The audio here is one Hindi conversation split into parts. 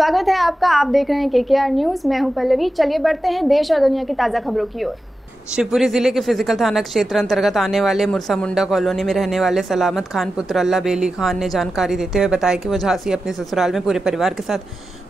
स्वागत है आपका। आप देख रहे हैं के के आर न्यूज़। मैं हूँ पल्लवी। चलिए बढ़ते हैं देश और दुनिया की ताज़ा खबरों की ओर। शिवपुरी ज़िले के फ़िज़िकल थाना क्षेत्र अंतर्गत आने वाले मुरसा मुंडा कॉलोनी में रहने वाले सलामत खान पुत्र अल्लाह बेली खान ने जानकारी देते हुए बताया कि वो झांसी अपने ससुराल में पूरे परिवार के साथ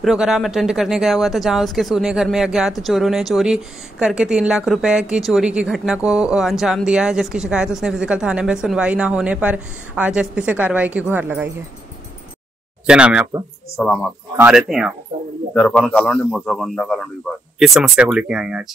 प्रोग्राम अटेंड करने गया हुआ था, जहाँ उसके सोने घर में अज्ञात चोरों ने चोरी करके तीन लाख रुपए की चोरी की घटना को अंजाम दिया है, जिसकी शिकायत उसने फ़िज़िकल थाने में सुनवाई न होने पर आज एसपी से कार्रवाई की गुहार लगाई है। क्या नाम है आपका? सलामत कहाँ रहते हैं आप? दरपन कॉलोनी मोसागोंडा कॉलोनी के पास किस समस्या को लेके आए हैं आज?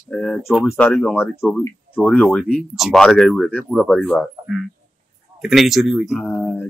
चौबीस तारीख को हमारी चोरी हो गई थी। हम बाहर गए हुए थे पूरा परिवार। हम्म। कितने की चोरी हुई थी?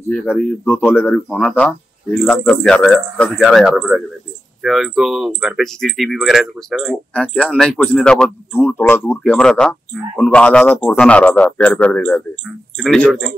ये करीब दो तोले करीब होना था। एक लाख दस ग्यारह दस ग्यारह हज़ार रुपए लगे थे। तो, तो घर पे सीसीटीवी वगैरह ऐसा कुछ लगा है? क्या? नहीं कुछ नहीं था बस दूर थोड़ा दूर कैमरा था। हम्म। उनका आधा आधा पोर्सन आ रहा था प्यार प्यार देख रहे थे। हम्म। कितने चोर थे?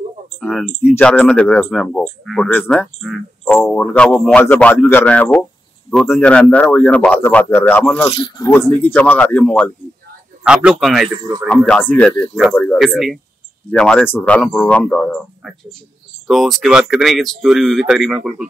तीन चार जने देख रहे हैं उसमें हमको फुटेज में। हम्म। और उनका वो मोबाइल से बात भी कर रहे हैं वो दो तीन जने अंदर है वही जने बाहर से बात कर रहे हैं। मतलब रोशनी की चमक आ रही है मोबाइल की। आप लोग कहाँ आए थे पूरे परिवार? हम झांसी गए थे पूरा परिवार गए। ये हमारे ससुराल में प्रोग्राम था। अच्छा अच्छा। तो उसके बाद कितने की चोरी हुई थी तकरीबन कुल कुल?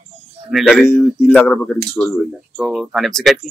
कितने लगे? करीब तीन लाख रुपए करीब चोरी हुई है। तो थाने पे शिकायत की?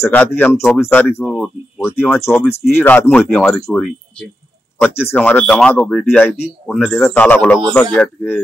शिकायत की हम चौबीस तारीख को हुई थी हमारी चौबीस की रात में हुई थी हमारी चोरी। जी। पच्चीस के हमारे दामाद और बेटी आई थी उनने देखा ताला खुला हुआ था गेट के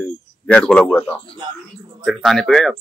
गेट खुला हुआ था। फिर थाने पे गए आप?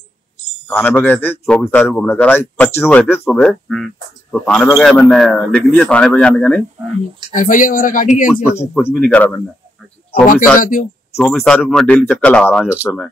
थाने पे गए थे चौबीस तारीख को हमने करा पच्चीस को गए थे सुबह। हम्म। तो थाने पे गए मैंने लिख लिया थाने पे जाने का नहीं। एफ़ आई आर वगैरह काटी गई कुछ कुछ भी नहीं करा मैंने। अच्छा। चौबीस तारीख चौबीस तारीख को मैं डेली चक्कर लगा रहा हूँ जब से मैं।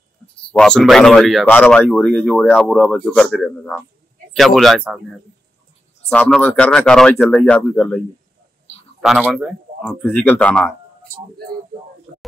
वहाँ पे हो है कार्रवाई कार्रवाई हो रही है जो हो रहा है आप रहा जो करते रहते हैं साहब क्या बोला है साहब ने साहब ने बस कर रहे हैं कार्रवाई चल रही है आप आपकी कर रही है। ताना कौन सा है? फ़िज़िकल ताना है।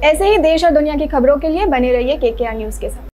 ऐसे ही देश और दुनिया की खबरों के लिए बने रहिए के न्यूज़ के साथ।